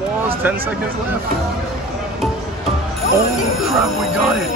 balls, 10 seconds left. Oh crap, we got it.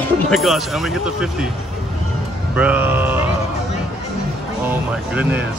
Oh my gosh, and we hit the 50. Bruh. Oh my goodness.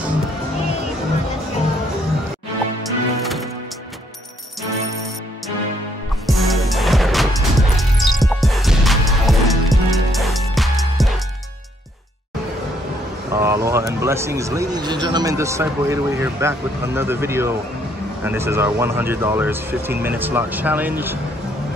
Aloha and blessings, ladies and gentlemen. Disciple 808 here, back with another video. And this is our $100 15 minute slot challenge.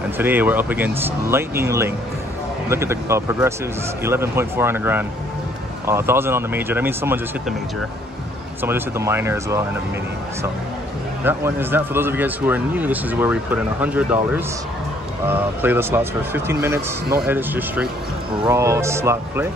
And today we're up against Lightning Link. Look at the uh, progressives 11.4 on the grand, uh, 1,000 on the major. That means someone just hit the major. Someone just hit the minor as well and a mini. So that one is that. For those of you guys who are new, this is where we put in $100. Uh, play the slots for 15 minutes, no edits, just straight raw slot play.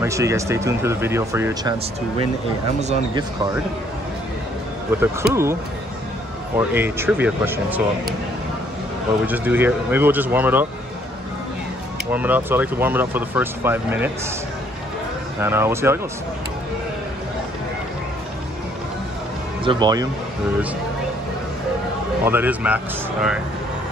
Make sure you guys stay tuned to the video for your chance to win a Amazon gift card with a clue or a trivia question. So what we just do here, maybe we'll just warm it up. Warm it up. So I like to warm it up for the first five minutes. And uh, we'll see how it goes. Is there volume? There is. Oh, that is max. All right.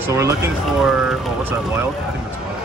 So we're looking for, oh, what's that, wild? I think that's wild.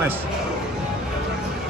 Nice.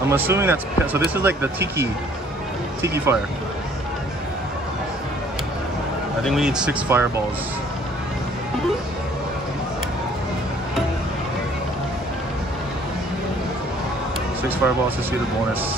I'm assuming that's, so this is like the tiki, tiki fire. I think we need six fireballs. Six fireballs to see the bonus.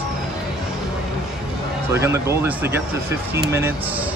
So again, the goal is to get to 15 minutes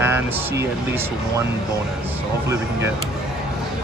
and see at least one bonus. So hopefully we can get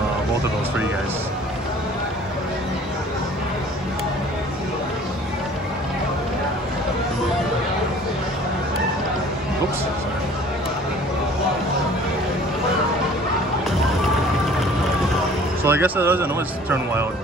uh, both of those for you guys. So I guess it doesn't always turn wild.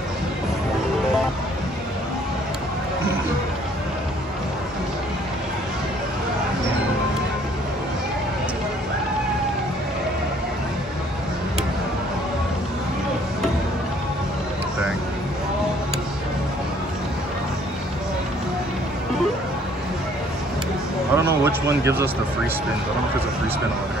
Which one gives us the free spins. I don't know if there's a free spin on here.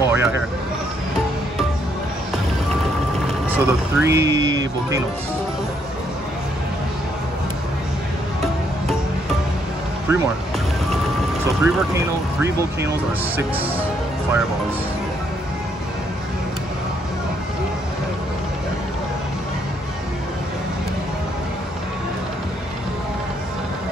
Oh yeah, here. So the three volcanoes. Three more. So three volcano, three volcanoes are six fireballs.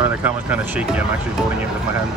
Sorry, the camera's kind of shaky. I'm actually holding it with my hand.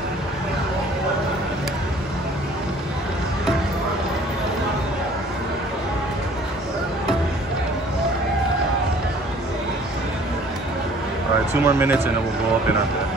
All right, two more minutes and it will go up in our bed.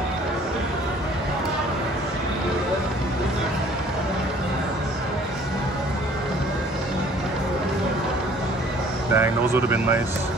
Dang, those would have been nice.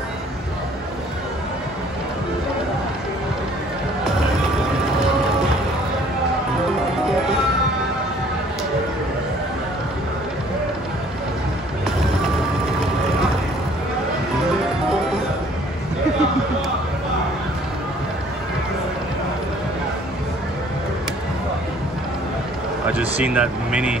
I just seen that mini.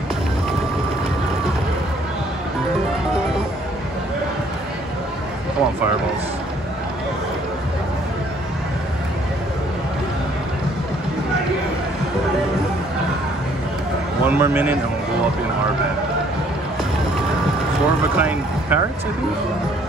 Come on, fireballs. One more minute and we'll go up in our bed. Four of a kind parrots, I think.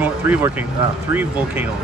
more, three volcanoes. Uh, three volcanoes.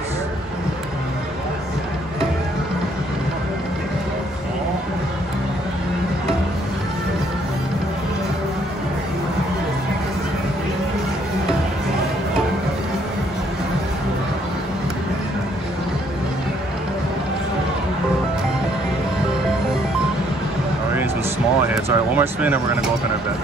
Oh, All right, one more spin and we're gonna go up in our bed.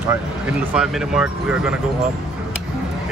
All right, hitting the five minute mark. We are gonna go up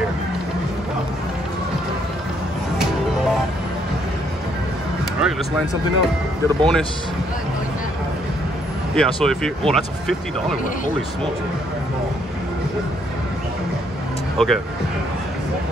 all right, let's line something up. Get a bonus. Yeah, so if you, oh, that's a $50 one. Holy smokes. Okay.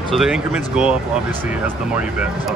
So the increments go up, obviously, as the more you bet. So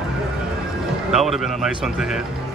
that would have been a nice one to hit.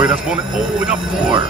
Wait, that's bonus. Oh, we got four.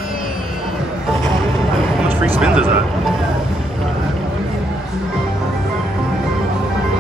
How much free spins is that?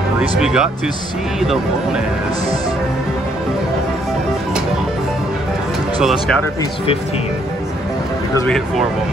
At least we got to see the bonus. So the scatter pays 15 because we hit four of them.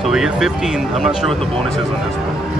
So we get 15. I'm not sure what the bonus is on this one.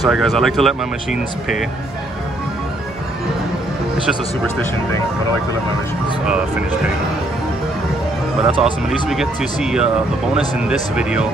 Sorry guys, I like to let my machines pay. It's just a superstition thing, but I like to let my machines uh, finish paying. But that's awesome. At least we get to see uh, the bonus in this video.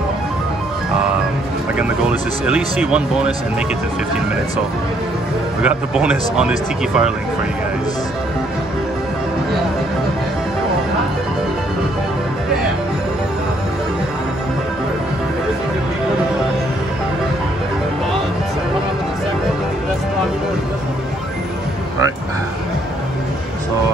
Um, again, the goal is to at least see one bonus and make it to 15 minutes. So we got the bonus on this Tiki Fire link for you guys.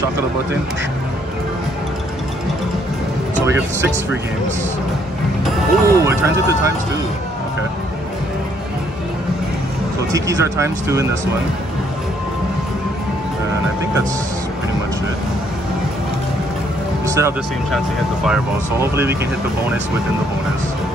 Shock the button. So we get six free games. Oh, it turns into times two. Okay. So Tiki's are times two in this one. And I think that's pretty much it. We still have the same chance to hit the fireball, so hopefully we can hit the bonus within the bonus.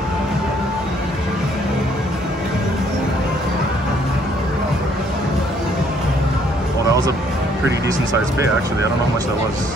Pretty decent sized pay actually. I don't know how much that was.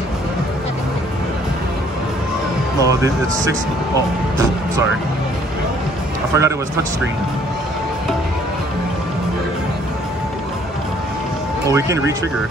No, it's six. Oh, sorry. I forgot it was touchscreen. Oh, we can re-trigger.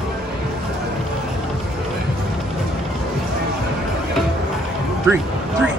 Three, three.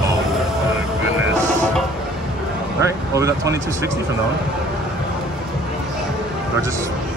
Oh goodness. All right, well we got 2260 from that one. I just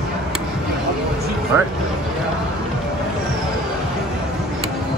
all right.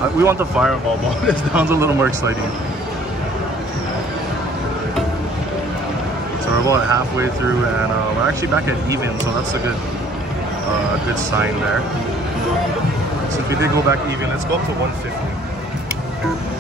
Uh, we want the fireball ball. This sounds a little more exciting. So we're about halfway through and uh, we're actually back at even, so that's a good uh, good sign there. So if we did go back even, let's go up to 150. still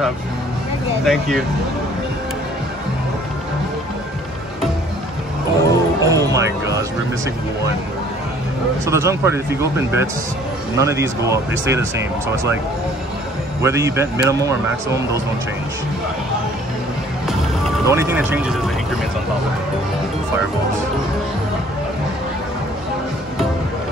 have. Thank you. Oh, oh my gosh, we're missing one. So the junk part, is if you go up in bets, none of these go up. They stay the same. So it's like, whether you bet minimum or maximum, those don't change. The only thing that changes is the increments on top of the fireballs.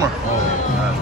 More. Oh, man.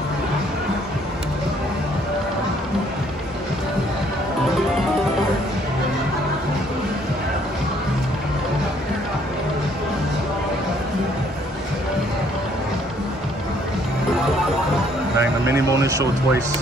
Dang, the mini bonus showed twice.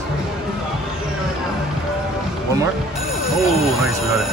One more? Oh, nice, we got it.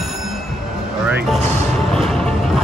All right.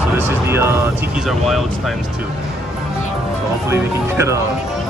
So this is the uh, Tiki's are Wilds times two So hopefully we can get a uh,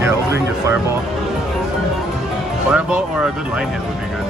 yeah hopefully we get fireball fireball or a good line hit would be good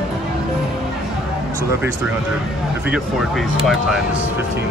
so that pays 300 if we get four it pays five times 15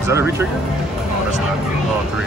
is that a retrigger oh that's not oh three.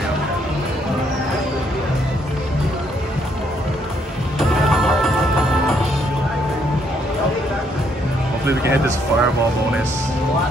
Hopefully we can hit this fireball bonus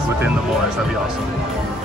within the bonus. That'd be awesome.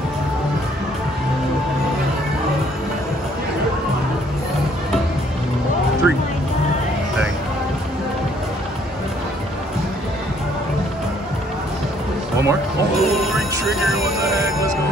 Glory trigger, what the heck, let's go.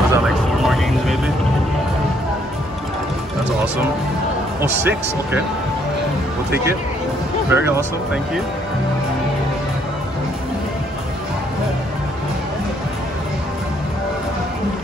Was that like four more games maybe? That's awesome. Oh, six, okay. We'll take it. Very awesome, thank you.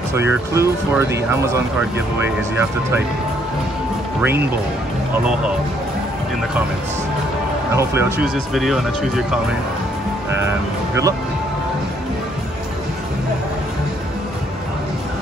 So your clue for the Amazon card giveaway is you have to type rainbow aloha in the comments. And hopefully I'll choose this video and I'll choose your comment and good luck.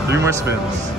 Three more spins.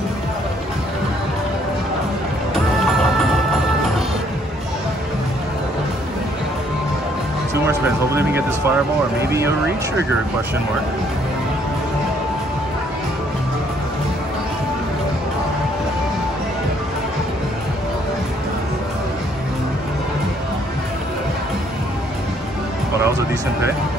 Two more spins. Hopefully we can get this fireball or maybe a re-trigger question mark.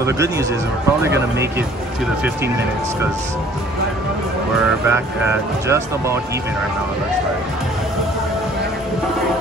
So the good news is we're probably going to make it to the 15 minutes because we're back at just about even right now, it looks like.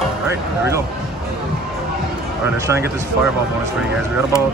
All right, there we go. All right, let's try and get this fireball bonus for you guys. We got about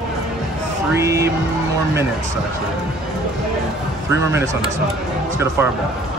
three more minutes, actually. Three more minutes on this one. Let's get a fireball.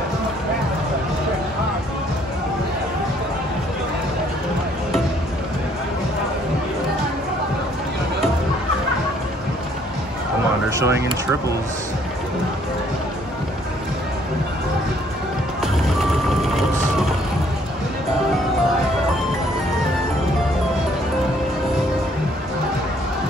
Showing in triples.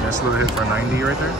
Nice little hit for 90 right there.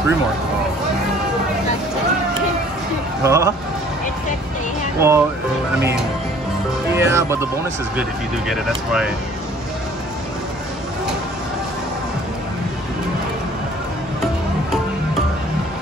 Three more. Huh? Well, I mean, yeah, but the bonus is good if you do get it. That's why.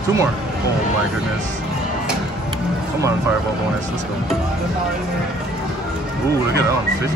Two more. Oh my goodness. Come on, fireball bonus. Let's go. Ooh, look at that one. 15.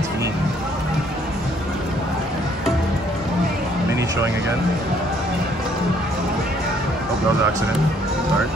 Mini showing again. Oh, that was an accident. Sorry.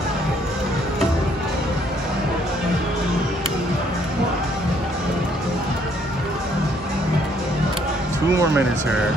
Two more minutes here.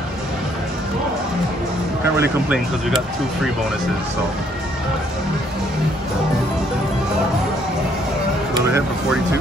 Can't really complain because we got two free bonuses, so. A little hit for 42.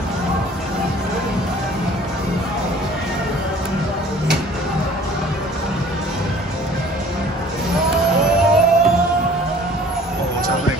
Oh, what's happening?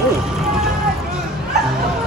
Oh!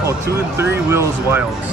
Oh, two and three wheels wilds.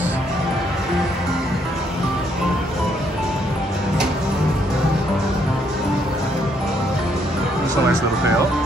That's a nice little payout.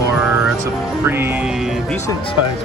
Or it's a pretty decent sized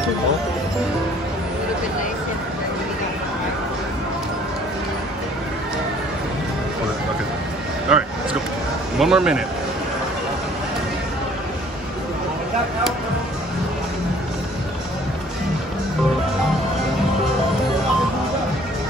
okay. All right, let's go. One more minute.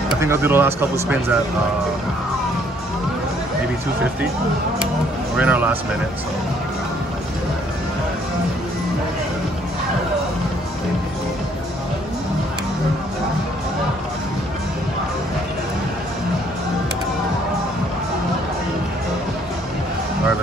I think I'll do the last couple spins at uh, maybe 250. We're in our last minute, so.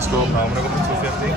Let's go. I'm gonna go for 250.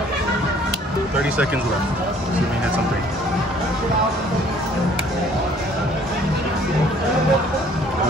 30 seconds left. See if we hit something.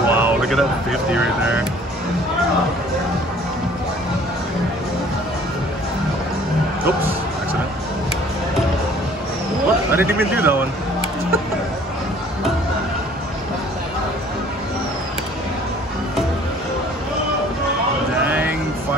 Wow, look at that 50 right there. Oops, accident. What? I didn't even do that one.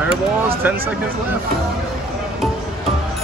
Fireballs, 10 seconds left.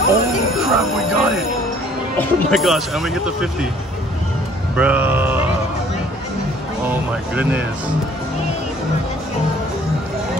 Oh crap, we got it. Oh my gosh, I'm gonna get the 50. Bruh. Oh my goodness.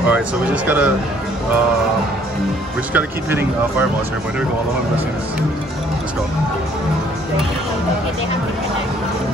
All right, so we just gotta, uh, We just gotta keep hitting uh, fireballs here, but here we go. Aloha and blessings. Let's go.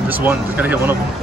Just one. Just gotta hit one of them.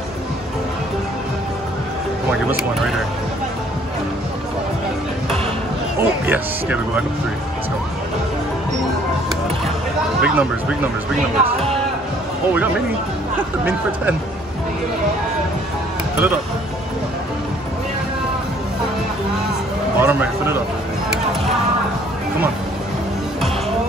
Come on, give us one right here. Oh, yes. Okay, we go back up three. Let's go. Big numbers, big numbers, big numbers. Oh, we got mini. mini for 10. Fill it up. Bottom right, fill it up. Come on.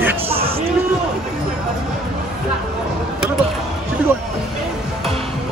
Yes. fill it up. Keep it going.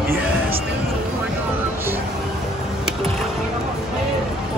Yes.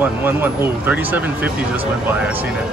One, one, one. Oh, 3750 just went by. I seen it.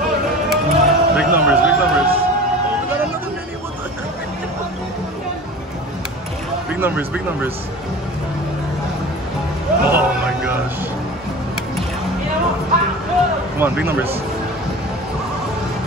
Big numbers, big numbers. Oh, we got another mini. What the heck? Big numbers, big numbers. Oh my gosh. Come on, big numbers.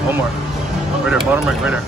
One more. Right there, bottom right, right there.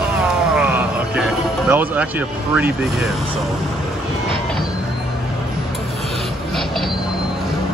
Ah, okay. That was actually a pretty big hit, so.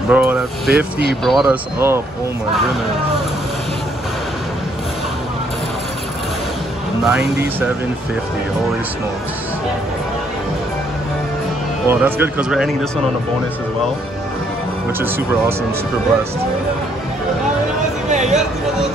Bro, that 50 brought us up. Oh my goodness. 97.50. Holy smokes. Well, that's good because we're ending this one on a bonus as well, which is super awesome, super blessed.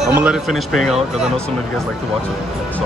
I'm gonna let it finish paying out because I know some of you guys like to watch it, so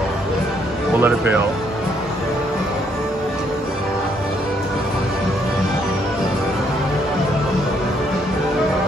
we'll let it pay out.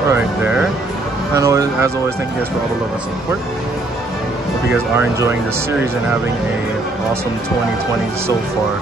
Right there. And as always, thank you guys for all the love and support. Hope you guys are enjoying this series and having a awesome 2020 so far.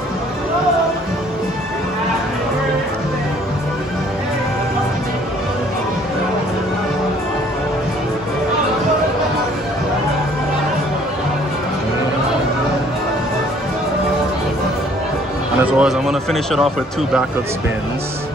And as always, I'm gonna finish it off with two backup spins.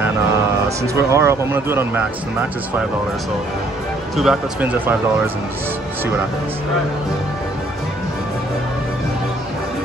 And uh, since we are up, I'm gonna do it on max. The max is five dollars, so two backup spins at five dollars and just see what happens.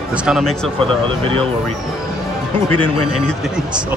This kind of makes up for the other video where we we didn't win anything, so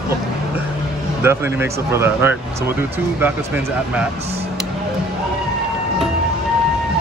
definitely makes up for that. All right, so we'll do two backup spins at max.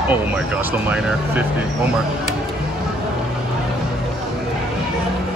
Oh my gosh, the minor 50. One more.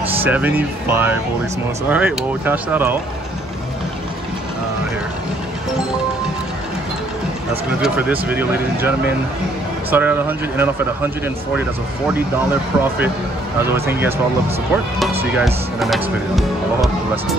75. Holy smokes. All right, well, we'll cash that out. That's gonna do it for this video, ladies and gentlemen. Started at 100, ended off at 140. That's a $40 profit. As always, thank you guys for all the love and support. See you guys in the next video. Aloha, blessings.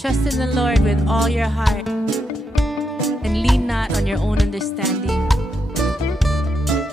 Trust in the Lord with all your heart and lean not on your own understanding.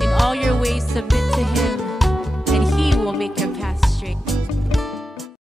In all your ways, submit to Him, and He will make your path straight.